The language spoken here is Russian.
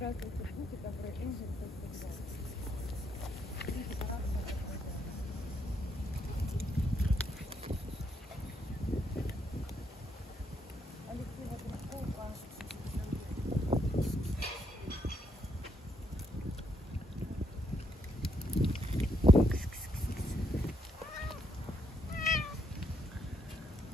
Здравствуйте, будьте добры, Энджель,